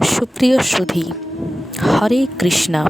সুপ্রিয় সুধী, হরে কৃষ্ণা।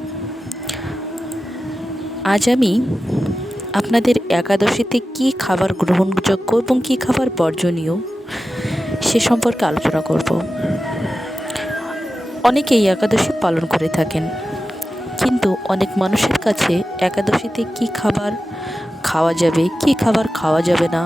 আজ আমি আপনাদের একাদশীতে কী খাবার গ্রহণযোগ্য এবং কী খাবার বর্জনীয় সে সম্পর্কে আলোচনা করব। অনেকেই একাদশী পালন করে থাকেন, কিন্তু অনেক মানুষের কাছে একাদশীতে কী খাবার খাওয়া যাবে, কী খাবার খাওয়া যাবে না,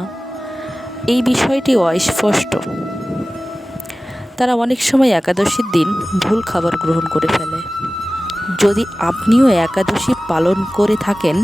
এই বিষয়টি অস্পষ্ট। তারা অনেক সময় একাদশীর দিন ভুল খাবার গ্রহণ করে ফেলে। যদি আপনিও একাদশী পালন করে থাকেন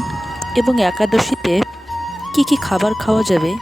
এবং একাদশীতে কী কী খাবার খাওয়া যাবে,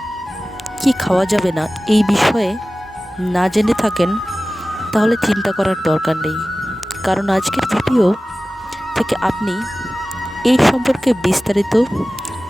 কী খাওয়া যাবে না এই বিষয়ে না জেনে থাকেন, তাহলে চিন্তা করার দরকার নেই। কারণ আজকের ভিডিও থেকে আপনি এই সম্পর্কে বিস্তারিত,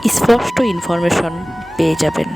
স্পষ্ট ইনফরমেশন পেয়ে যাবেন।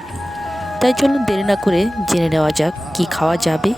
তাই জন্য দেরি না করে জেনে নেওয়া যাক কী খাওয়া যাবে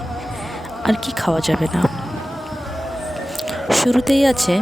আর কি খাওয়া যাবে না। শুরুতেই আছে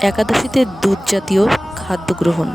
একাদশীতে দুধ জাতীয় খাদ্য গ্রহণ।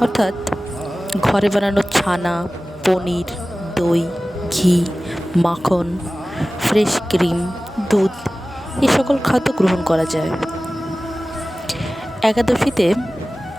অর্থাৎ ঘরে বানানো ছানা, পনির, দই, ঘি, মাখন, ফ্রেশ ক্রিম, দুধ এ সকল খাদ্য গ্রহণ করা যায়। একাদশীতে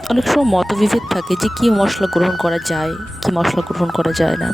অনেক সময় মতবিভেদ থাকে যে কী মশলা গ্রহণ করা যায়, কী মশলা গ্রহণ করা যায় না।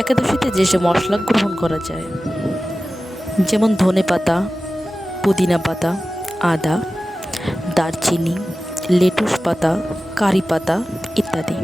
একাদশীতে যেসব মশলা গ্রহণ করা যায়, যেমন ধনে পাতা, পুদিনা পাতা, আদা, দারচিনি, লেটুস পাতা, কারি পাতা ইত্যাদি।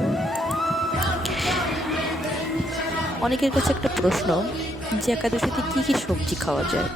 অনেকের কাছে একটা প্রশ্ন যে একাদশীতে কী কী সবজি খাওয়া যায়?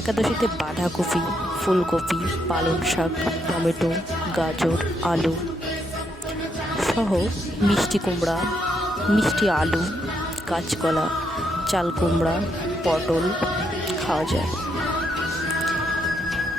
একাদশীতে বাঁধাকপি, ফুলকপি, পালং শাক, টমেটো, গাজর, আলু সহ মিষ্টি কুমড়া মিষ্টি আলু, কাঁচকলা, চাল কুমড়া, পটল খাওয়া যায়।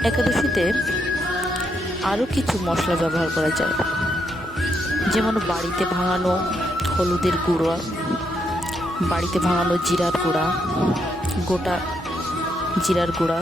একাদশীতে আরও কিছু মশলা ব্যবহার করা যায়। যেমন বাড়িতে ভাঙানো হলুদের গুঁড়া, বাড়িতে ভাঙানো জিরার গুঁড়া, গোটা জিরার গুঁড়া,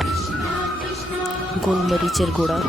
গোলমরিচের গুঁড়া,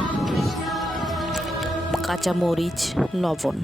কাঁচামরিচ, লবণ।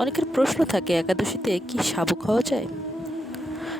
অনেকের প্রশ্ন থাকে, একাদশীতে কি সাবু খাওয়া যায়?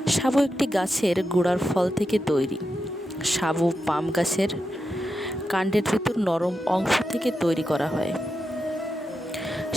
সাবু একটি গাছের গোড়ার ফল থেকে তৈরি। সাবু পাম গাছের কাণ্ডের ভিতর নরম অংশ থেকে তৈরি করা হয়।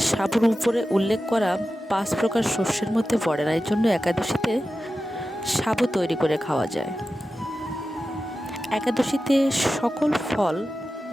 সাবুর উপরে উল্লেখ করা পাঁচ প্রকার শস্যের মধ্যে পড়ে না, এর জন্য একাদশীতে সাবু তৈরি করে খাওয়া যায়। একাদশীতে সকল ফল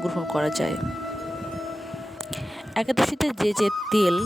গ্রহণ করা যায়। একাদশীতে যে যে তেল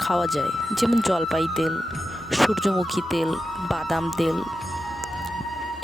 খাওয়া যায়, যেমন জলপাই তেল, সূর্যমুখী তেল, বাদাম তেল,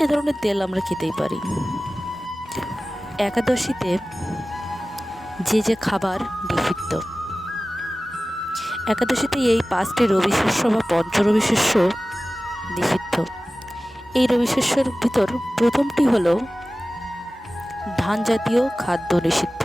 এ ধরনের তেল আমরা খেতেই পারি। একাদশীতে যে যে খাবার নিষিদ্ধ একাদশীতে এই পাঁচটি রবি শস্য বা পঞ্চরবি শস্য নিষিদ্ধ এই রবি শস্যের ভিতর প্রথমটি হলো ধান জাতীয় খাদ্য নিষিদ্ধ।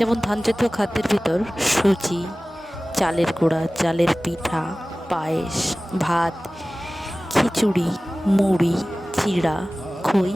যেমন ধান জাতীয় খাদ্যের ভিতর সুজি, চালের গুঁড়া, চালের পিঠা, পায়েস, ভাত, খিচুড়ি, মুড়ি, চিড়া, খই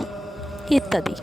ইত্যাদি।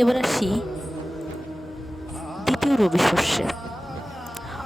এবার আসি দ্বিতীয় রবি শস্যে।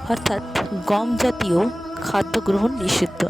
অর্থাৎ গম জাতীয় খাদ্য গ্রহণ নিষিদ্ধ।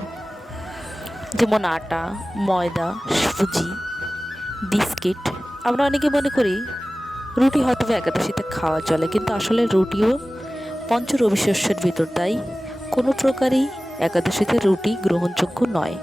যেমন আটা, ময়দা, সুজি, বিস্কিট আমরা অনেকে মনে করি রুটি হয়তো একাদশীতে খাওয়া চলে, কিন্তু আসলে রুটিও পঞ্চ রবিশস্যের ভিতর, তাই কোনো প্রকারই একাদশীতে রুটি গ্রহণযোগ্য নয়।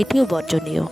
এটিও বর্জনীয়।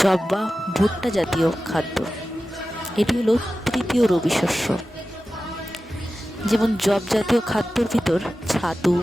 জব বা ভুট্টা জাতীয় খাদ্য, এটি হলো তৃতীয় রবি শস্য যেমন জব জাতীয় খাদ্যের ভিতর ছাতু,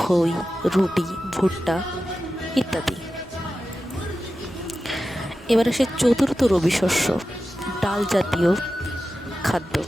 খই, রুটি, ভুট্টা ইত্যাদি। এবার আসে চতুর্থ রবি শস্য ডাল জাতীয় খাদ্য।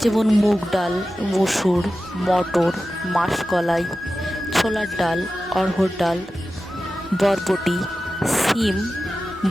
যেমন মুগ ডাল, মসুর, মটর, মাসকলাই, ছোলার ডাল, অড়হর ডাল, বরবটি, সিম,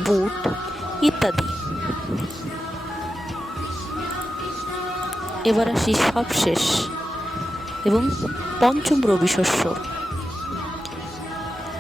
বুট ইত্যাদি। এবার আসি সবশেষ এবং পঞ্চম রবি শস্য।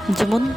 যেমন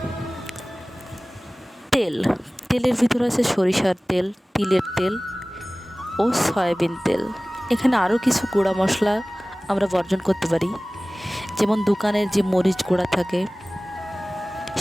তেল। তেলের ভিতর আছে সরিষার তেল, তিলের তেল ও সয়াবিন তেল। এখানে আরও কিছু গুঁড়া মশলা আমরা বর্জন করতে পারি। যেমন দোকানের যে মরিচ গুঁড়া থাকে,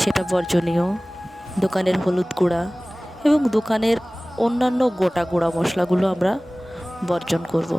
সেটা বর্জনীয়। দোকানের হলুদ গুঁড়া এবং দোকানের অন্যান্য গোটা গুঁড়া মশলাগুলো আমরা বর্জন করব।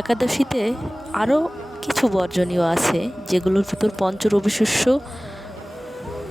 একাদশীতে আরও কিছু বর্জনীয় আছে, যেগুলোর ভিতর পঞ্চরবি শস্য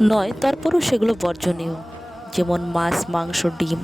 নয়, তারপরেও সেগুলো বর্জনীয়, যেমন মাছ, মাংস, ডিম।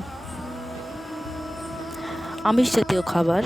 আমিষ জাতীয় খাবার,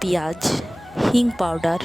পেঁয়াজ, হিং পাউডার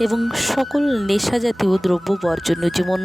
এবং সকল নেশা জাতীয় দ্রব্য বর্জনীয়, যেমন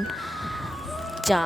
চা,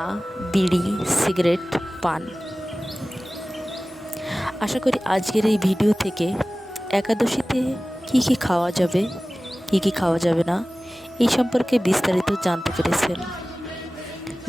বিড়ি, সিগারেট, পান। আশা করি আজকের এই ভিডিও থেকে একাদশীতে কী কী খাওয়া যাবে, কী কী খাওয়া যাবে না, এই সম্পর্কে বিস্তারিত জানতে পেরেছেন।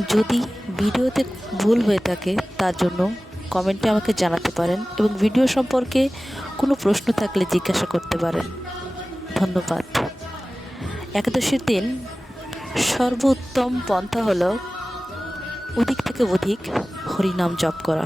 যদি ভিডিওতে ভুল হয়ে থাকে, তার জন্য কমেন্টে আমাকে জানাতে পারেন এবং ভিডিও সম্পর্কে কোনো প্রশ্ন থাকলে জিজ্ঞাসা করতে পারেন। ধন্যবাদ। একাদশীর দিন সর্বোত্তম পন্থা হলো অধিক থেকে অধিক হরিনাম জপ করা।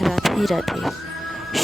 রাধে রাধে।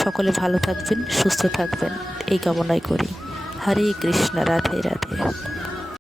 সকলে ভালো থাকবেন, সুস্থ থাকবেন, এই কামনাই করি। হরে কৃষ্ণ, রাধে রাধে।